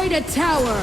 destroyed a tower.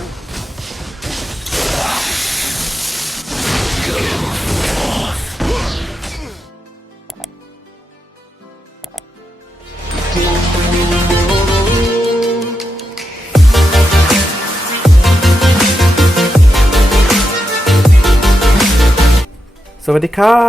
สวัสดีครั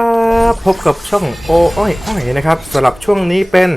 บ พบกับช่องโออ้อยอ้อยนะครับสำหรับช่วงนี้เป็น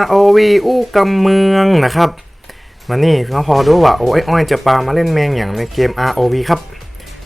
ROV อู้กำเมืองนะครับ มานี่มาพอรู้ว่าโอ้อยอ้อยจะปามาเล่นแมงอย่างในเกม ROV ครับ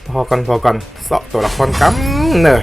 พอก่อนพอก่อนเสาะตัวละครกำเนอะ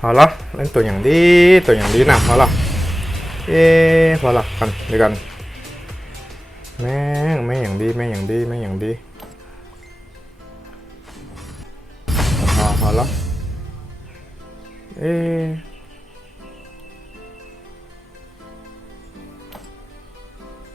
พอละเล่นตัวอย่างดีตัวอย่างดีนะพอละเอ๊พอละกันเดี๋ยวกันแม่งแม่งอย่างดีแม่งอย่างดีแม่งอย่างดีพอพอละเอ๊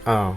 อ้าว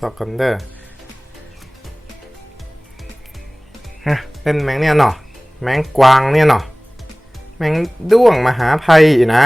สอกันเด้อฮะเป็นแมงเนี่ยเนาะแมงกวางเนี่ยเนาะแมงด้วงมหาภัยอีกนะ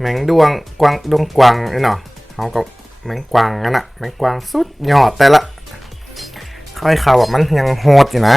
แมงด้วงกวางดวงกวางไอ้เนาะเขาก็แมงกวางนั่นอะแมงกวางสุดยอดแต่ละค่อยข่าวว่ามันยังโหดอยู่นะ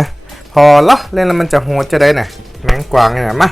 พอละเล่นแล้วมันจะโหดจะได้น่ะแมงกวางเนี่ยมา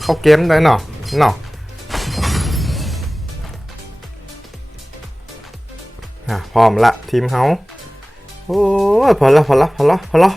เข้าเกมได้หนอหนอ อะพร้อมละทีมเฮาโอ้พอละพอละพอละพอละ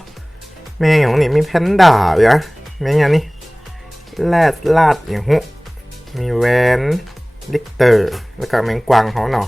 แมงอย่างนี้มีแพนด้าอยู่นะแมงอย่างนี้แรดลาดอย่างหุมีแวนลิกเตอร์ แล้วก็แมงกวางเขาหนอ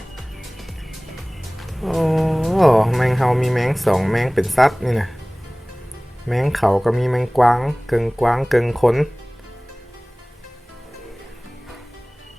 โอ้แมงเฮามีแมงสองแมงเป็นซัดนี่นะแมงเขาก็มีแมงกวางเกิงกวางเกิงขน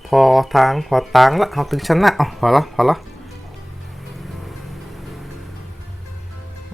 พอทางพอตางละเอาตึงชนะเอาพอละพอละ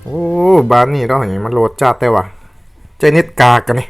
โอ้บ้านนี่เราเห็นมันโหลดจ้าแต่ว่ะใจเน็ตกากันนี่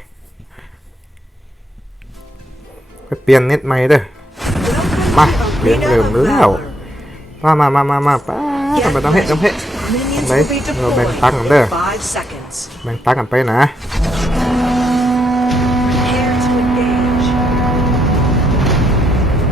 ไปเปลี่ยนเน็ตใหม่เด้อมาเปลี่ยนเริ่มแล้วมามามามามาป้าทำไมต้องเฮ็ดต้องเฮ็ด Minions Đấy, will be rồi bèn deployed tăng in đây. five seconds. แบ่งตังกันไปนะ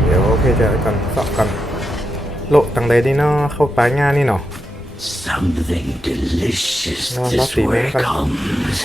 เดี๋ยวเพจะกันสอบกันโลตังใดดีเนาะเข้าไปง่ายนี่เนาะ Something delicious No, this not the way man. comes.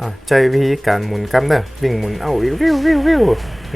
อะใจวิธีการหมุนกันเด้อวิ่งหมุนเอ้าวิววิววิววิว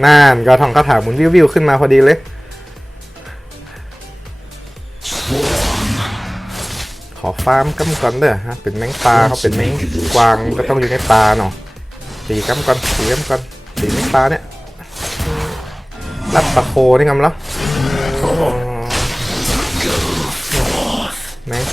นั่นก็ทองคาถาหมุนวิววิวขึ้นมาพอดีเลย ขอฟาร์มกำก่อนเด้อฮะเป็นแมงปลาเขาเป็นแมงกวางก็ต้องอยู่ในปลาเนาะตีกำก่อนตีกำก่อนตีแมงปลาเนี่ยรับปลาโคนี่กำละแมง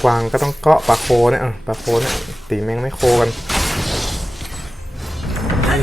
กวางก็ต้องเกาะปลาโคเนี่ยอะปลาโคเนี่ยตีแมงไม่โคกัน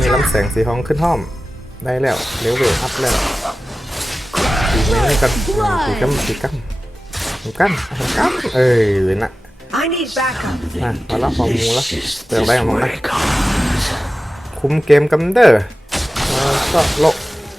มีลำแสงสีทองขึ้นห้อม ได้แล้วเลเวลอัพแล้วตีแมงให้กันอะตีกำตีกำตีกำตีกำเอ้ยเว้นอะ I need backup. อะมาแล้วฟอร์มูแล้ว Delicious เติม this ได้ของผมนะ way comes. คุมเกมกันเด้อแล้วก็โลก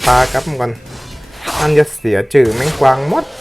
ปลากับมันก่อนอันจะเสียจื่อแมงกวางหมดแล้ว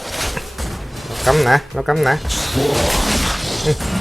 กำนะแล้วกำนะอื้อ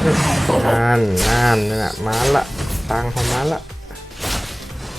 อื้อนั่นนั่นนี่นน่ะมาละตังของมาละ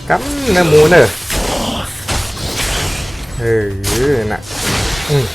กำเนื้อหมูเด้อเออน่ะอืม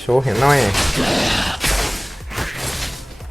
โชว์เห็นหน่อย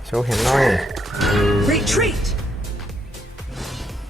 โชว์เห็นหน่อยเออ Retreat.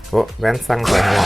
โอ้แวนสั่งใส่หัว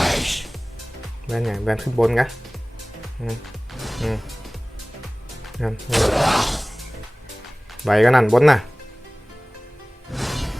แวนอย่างแวนขึ้นบนกะอืมอืมนั่น นี่ใบก็ นั่น บน น่ะ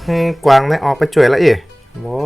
ให้กวางได้ออกไปช่วยละเอ๋โว้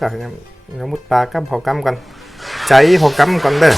กะยังยังมุดปลากั้มเผากั้มกันใจเผากั้มก่อนเด้อ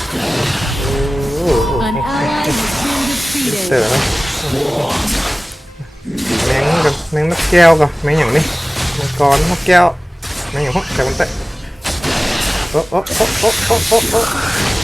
โอ้โห An ally has been เต๋ defeated. อแล้วแมงกันแมงนกแก้วก่อนแมงอย่างนี้มังกรนกแก้วแมงอย่างพวกแต่มันเตะโอ้โอ้โอ้โอ้โอ้โอ้โอ้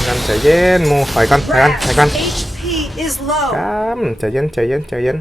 กันใจเย็นหมูถอยก่อนถอยก่อนถอยก่อน HP is low. กามใจเย็นใจเย็นใจเย็น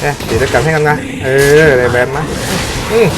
เอ๊ะตีด้วยกันให้กันนะ เออได้แบนมาอืม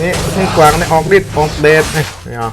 นี่ให้กวางได้ออกฤทธิ์ออกเดชเนี่ยเนี่ยเอา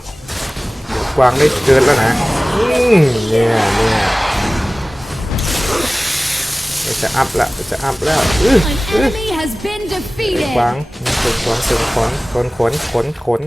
เดี๋ยวกวางได้เกินแล้วนะอืมเนี่ยเนี่ยเดี๋ยวจะอัพละเดี๋ยวจะอัพแล้วอื้อ An อื้อ enemy has been กวาง defeated. นี่คือกวางสึงขนขนขนขนขน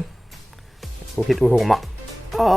อุพิษอุถุงเหมาะโอ้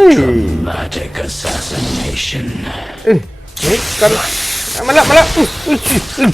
ยย Dramatic assassination. เอ้ยนี่กัน มาแล้วมาแล้วอื้ออื้ออื้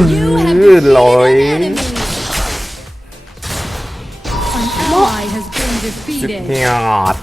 อ You อื้อ have ลอย defeated an enemy. An ally has been จุด defeated. เนียด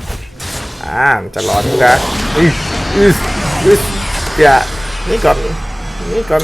อ่ามันจะร้อนกันอื้ออื้ออื้ออย่านี่ก่อนนี่ก่อน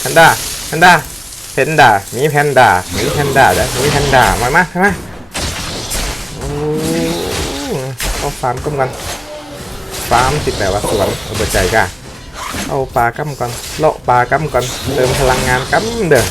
แพนด้าแพนด้าแพนด้ามีแพนด้ามีแพนด้าเด้อมีแพนด้ามามามาโอ้เอาฟาร์มก้มกันฟาร์มติดแต่ว่าสวนเอาเบอร์ใจกัน เอาปลากั้มก่อนเลาะปลากั้มก่อนเติมพลังงานกั้มเด้อ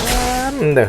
กั้มเด้อ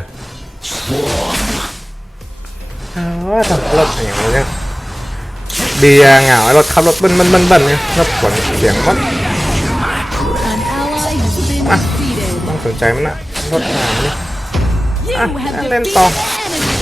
เออทำรถอย่างเนี่ยเบียเหงารถขับรถเบิ้ลเบิ้ลเบิ้ลเบิ้ลเนี่ยรถขนเสียงมัน An ally has been defeated. ต้องสนใจมันนะรถหางนี่ You Ah, have lên defeated to. an enemy.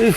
อื้อ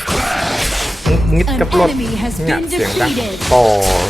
งิดกับรถ An enemy has เนี่ย been เสียงดัง defeated. ปอง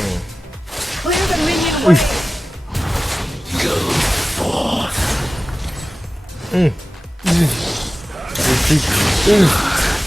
Clear the minion way. อือ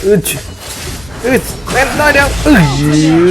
อืดอืดเล่นน้อยเดียวอื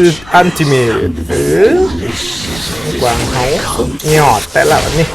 ออันติเมตเออกวางเขาหยอดแต่ละแบบนี้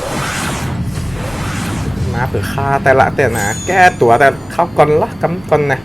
มาเผื่อค่าแต่ละแต่นะแก้ตัวแต่เข้าก่อนละกำก่อนนะ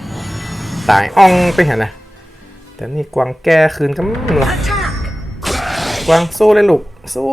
ตายอ่องไปเห็นนะ แต่นี่กวางแก้คืนกำละ Attack. กวางสู้เลยลูกสู้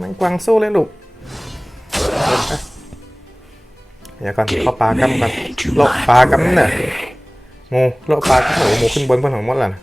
มันกวางสู้เลยลูกเดี๋ยวก่อนเข้าปลากำกันโลกปลากำเนี่ยโมโลกปลากำโอ้โมขึ้นบนบนของมดแล้วนะ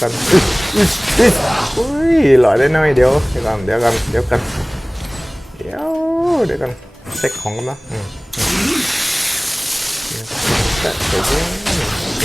กันอึ๊ดอึ๊ดอึ๊ดอุ้ยหล่อยได้หน่อยเดี๋ยวเดี๋ยวกันเดี๋ยวกันเดี๋ยวกันเดี๋ยวเดี๋ยวกันเช็คของกันนะอืมเดี๋ยวเ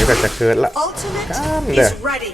ดี๋ยวก็จะเกิดละ Ultimate Come is there. ready.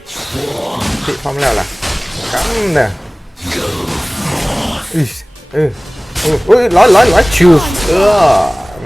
ติพร้อมแล้วล่ะกำเนี่ยอุ้ยเอออุ้ยอุ้ยร้อยร้อยร้อยชิวเออ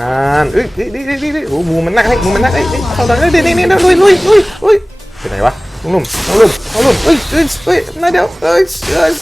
นานอุ้ยดิดิดิดิดิโอ้หมูมันนักให้หมูมันนักไอ้ยเข้าทางนี่นี่นี่นี่ลุยลุยลุยลุยไปไหนวะลุงลุงลุงลุงลุงลุงเอ้ยเอ้ยเอ้ยนายเดี๋ยวเอ้ยเอ้ย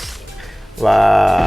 ว่า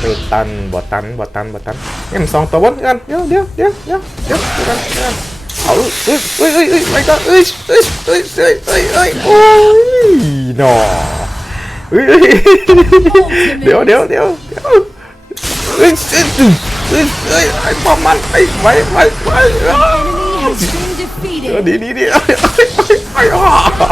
เดือตันบ่ตันบ่ตันบ่ตันเอ็มสองตัวบนกันเดี๋ยวเดี๋ยวเดี๋ยวเดี๋ยวเดี๋ยวเดี๋ยวกันเดี๋ยว กันเอาเอ้ยเอ้ยเอ้ยเอ้ยไปก่อนเอ้ยเอ้ยเอ้ยเอ้ยเอ้ยเอ้ยโอ้ยหนอเอ้ยเอ้ยเดี๋ยวเดี๋ยว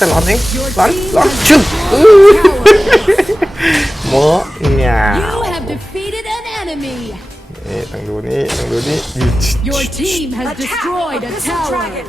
จะร้อนเอง Your ร้อน team ร้อน has ชึ้ง destroyed a tower. หมูเนี่ย You have defeated an enemy. นี่ต้องดูนี่ต้องดูนี่อืด Your team has Attack destroyed a Abyssal tower. Dragon.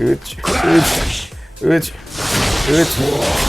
อืดอืดอืดอืด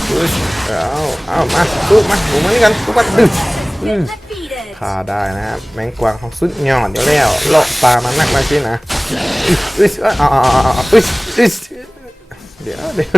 อืดเอาเอามาสู้มาหมูมานี่กันสู้กันอืดอืด Defeated. ฆ่าได้นะครับแมงกวางของสุดยอดเดี๋ยวแล้วโลกปลามันนักมาสินะอึดอึดอ๋ออ๋ออ๋ออึดอึดเดี๋ยวเดี๋ยว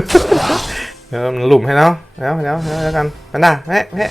เดี๋ยวมันหลุมให้แล้วแล้วแล้วแล้วกันแพนด้าแพะแพะ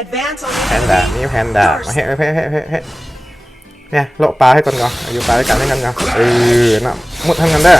Advance on แพ the นด้า enemy. นี่แพนด้ามาแพะแพะแพะแพะแพะเนี่ยโลกปลาให้ก่อนก่อนเอาอยู่ปลาด้วยกันให้กันก่อนเออน่ะมุดทำกันเด้อ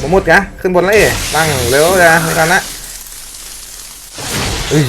มามุดกะขึ้นบนเลยตั้งเร็วจ้ะให้กันนะอือ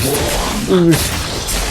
อือ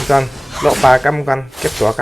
ก่อนโลกปลากำก่อนเก็บตัวก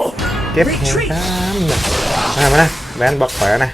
ำเก็บแหงตามนะมามานะแบนบอกถอยแล้วนะ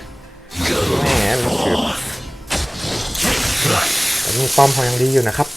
แหมมันคือ แต่มีป้อมเขายังดีอยู่นะครับ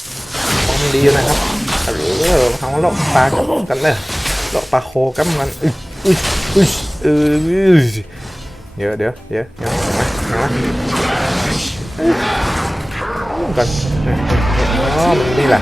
ป้อมยังดีอยู่นะครับเออเขาเลาปลากันเลยเลาปลาโคกันมันอึยอึยอึยเออเดี๋ยวเดี๋ยวเดี๋ยวเดี๋ยวมามาก่อนอ๋อมันนี่แหละ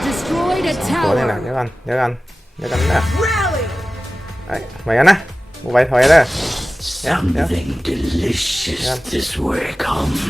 ตัวนี่แหละเดี๋ยวกันเดี๋ยวกันเดี๋ยวกันนะไอ้ไปกันนะไปถอยเด้อ Something delicious this way comes.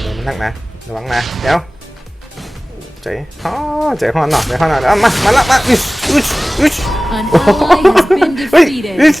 เดี๋ยวมันนักนะ ระวังนะเดี๋ยวใจอ๋อใจห้อนหน่อยใจห้อนหน่อยเอามามาละมาอึชอึชอึช An ally has been เฮ้ย defeated. อึช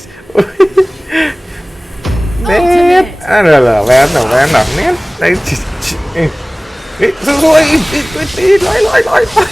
เน็ตอะไรเหรอแวนเหรอแวนเหรอเน็ตไอ้ชิชิเฮ้ยสวยๆตีลอยลอยลอยลอย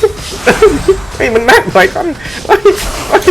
เฮ้ยมันนักไปก่อนไป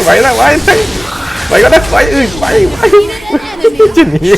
ไปแล้วไปไปไปก็ได้ไปอึไปไป Defeated an enemy. จะหนี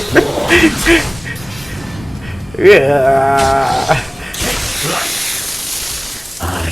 เอ้ยอุ้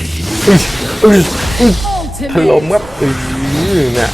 ยอุ้ยถล่ม Ultimate. ครับอือเนี่ย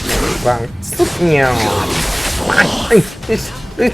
วางสุดเงียวไปเอ้ยเอ้ยเอ้ย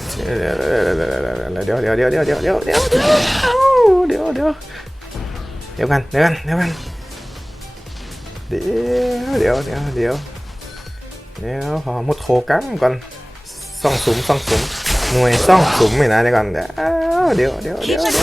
เดี๋ยวเดี๋ยวเดี๋ยว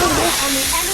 เ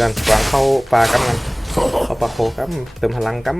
กันวางเข้าปลากัมกันเข้าปลาโคกัมเติมพลังกัม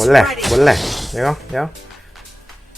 บนแหละบนแหละเดี๋ยวเดี๋ยว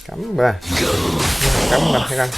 กัมบ่กัมกันให้กัน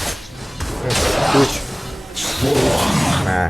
ดูมา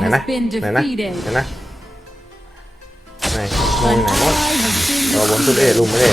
ไหนนะไหนนะไหนนะไหนไหนไหนเราบนสุดเอลุมไม่ได้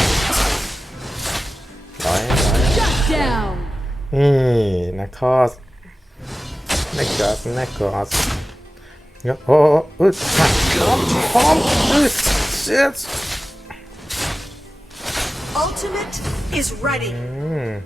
ร้อยร้อยนี่นักทอส Nekaz, nekaz. Ja, oh, oh, oh, oh, shit. Ultimate is ready. Mm.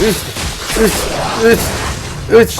Oof, oof, oof, oof.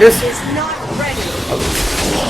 Yes. Is not ready.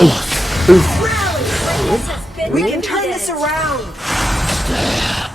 Oof, oof. We can turn this around.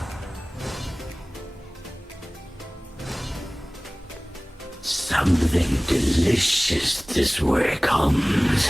Something delicious this way comes.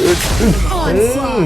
อึดอึด Onslaught.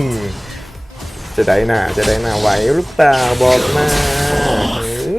จะได้หน้าจะได้หน้าไหวหรือเปล่าบอกมา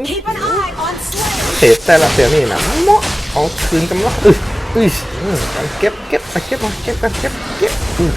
Keep an eye on Slayer. เศษแต่ละเสียนี่นะเหมาะเอาคืนกันละอึดอึดอืมการเก็บเก็บมาเก็บมาเก็บกันเก็บเก็บอึด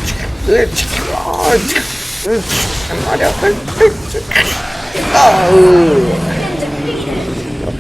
อึดอึดอึดกันมาเดี๋ยวอึดอึดเออพ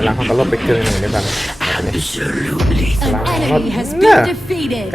ลังของตลบไปเกินหนึ่งได้ป่ะพลังของตลบเนี่ย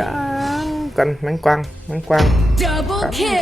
กางกันแมงกวางแมงกวางกันเนี่ย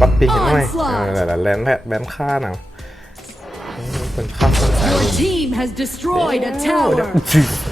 บัตปีเห็นไหมแต่แลนแแบนฆ่าหนาวเป็นข้าโอ้โ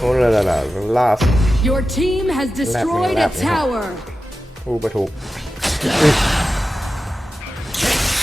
หอ้ล่ะล่ะล่ะล่าสุดแลบแลบอู้หระทุก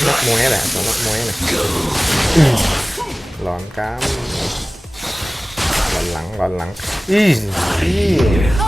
นักมวยแหละตัวนักมวยแหละหลอนกล้ามหลอนหลังหลอนหลังอีอี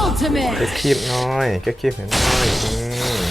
Ultimate. เก็บคีบน้อยเก็บคีบเห็นน้อยอืม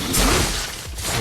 อื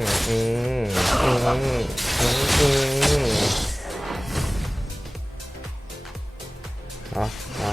มอืมอืมอืมอืมเอาเอา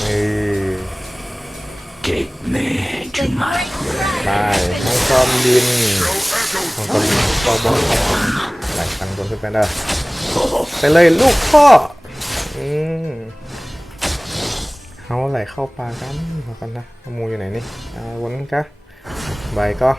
เอ้ย Take me to my ได้มังกรบินมังก รบินปอบอไหลตังบนขึ้นไปได้ไปเลยลูกพ่อ อืมเขาไหลเข้าปลากันมากันนะมูอยู่ไหนนี่อ่าวนกะใบก็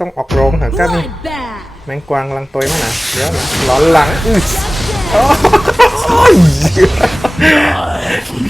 ต้องออกโรงหากัน Bloodbath. แมงกวางกำลังตัวมั้งนะเดี๋ยวนะหลอนหลังอื้อ Shut โอ้ down. ย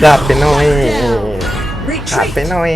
จับไปหน่อยจับไปหน่อย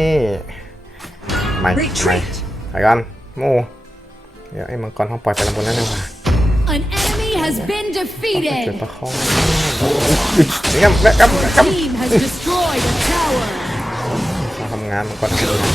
ไม่ไม่ไปกันมเดี๋ยวไอ้มังกรเขาปล่อยไปลำบนนั้นดีกว่า An enemy has been เกิด defeated. ประคองนี่ครับแม่ครับ Your ครับ team has destroyed a tower. มาทำงานมังกรทำงาน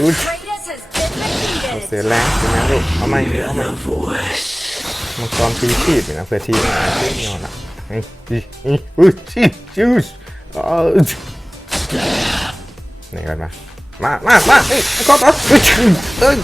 อุ้ย Kratos has been defeated. เสียแรงเสียแรงลูกเอาไหมเอาไหม voice. มังกรปีชีพอยู่นะเพื่อทีมงานที่ยอนอะอืออืออืออุ้ยชิชูสอ๋อนี่กันมามามามาเอ้ยมังกรต่อเอ้ยเอ้ย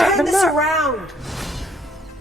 Turn this around.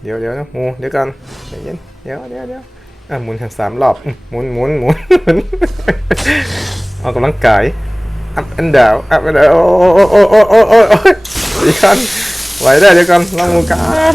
เดี๋ยวเดี๋ยวนะหมูเดี๋ยวกันใจเย็นเดี๋ยวเดี๋ยวเดี๋ยวอะหมุนทั้งสามรอบอืมหมุนหมุนหมุนหมุนออกกำลังกาย up and down up and down โอ้โอ้โอ้โอ้โอ้โอ้โอ้เดี๋ยวกันไหวได้เดี๋ยวกันลองมือกัน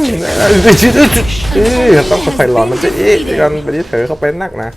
เอ้ยต้องค่อยๆหลอนมันจะเอ๊ะเดี๋ยวกันไปที่เถอเข้าไปนักนะ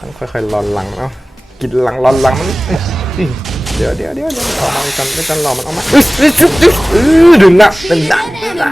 ต้องค่อยๆหลอนหลังมันเอา กินหลังหลอนหลังมันเดี๋ยวเดี๋ยวเดี๋ยวเดี๋ยวเอามาด้วยกันด้วยกันหลอมันออกมาเอ้ยเอ้ยเอ้ยเอ้ยดึงละดึงละดึงละ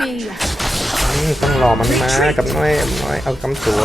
ต้องรอมันมากับน้อยน้อยเอากำตัว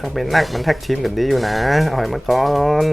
ถ้าเป็นนักมันแท็กทีมกันดีอยู่นะเอาให้มันก่อน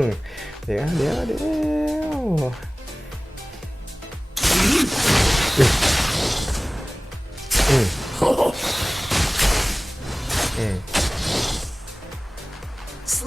เดี๋ยวเดี๋ยวเดี๋ยว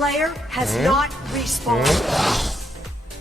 Slayer has not respawned.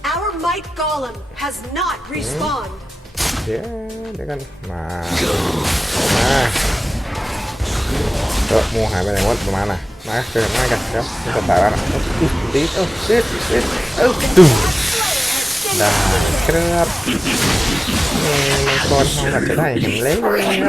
Our might White Golem has not respawned. เดี๋ยวเดี๋ยวกันมามาเออหมูหายไปไหนวะประมาณน่ะมาเจอกันง่ายกันเดี๋ยวมันจะตายแล้วนะอุ๊ยดีเอ้าดีดีเอ้าตึ้งได้ครับเออมังกรทองอาจจะได้เห็นแล้ว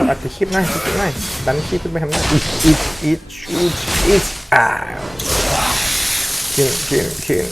อาจจะคลิปหน้าคลิปหน้าดันคลิปขึ้นไปทำหน้าอีกอีกอีกอีกอีกอ่า ขึ้นขึ้นขึ้น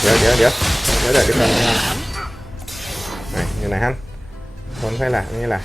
เดี๋ยวเดี๋ยวเดี๋ยวเดี๋ยวเดี๋ยวเดี๋ยวก่อนนะครับไหนอยู่ไหนฮะคนใครล่ะนี่ล่ะ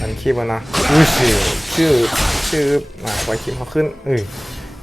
มันคลิปวะเนาะอุ้ยชื่อชื่อชื่อมาไว้คลิปเขาขึ้นเอ้ย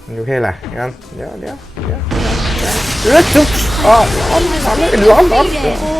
มันอยู่แค่ล่ะงั้นเดี๋ยวเดี๋ยวเดี๋ยวเดี๋ยวจุ๊บอ๋อร้อนร้อนเลยร้อนร้อนโอ้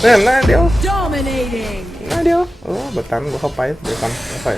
เนี่ยนะเดี๋ยว Dominating. นะเดี๋ยวเออบัดตันบัเข้าไปเดี๋ยวกันแล้วค่อย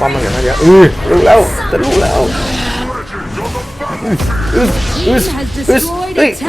ป้อมมันเดี๋ยวนะเดี๋ยวเออรู้แล้วจะรู้แล้ว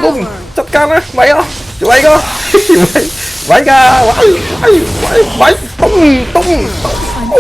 bùng sắp cam á, mày không chịu bay không chịu bay bay ra bay bay bay bay tung tung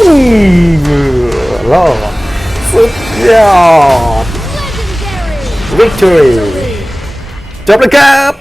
tung lo sức yeah victory. Chụp được cap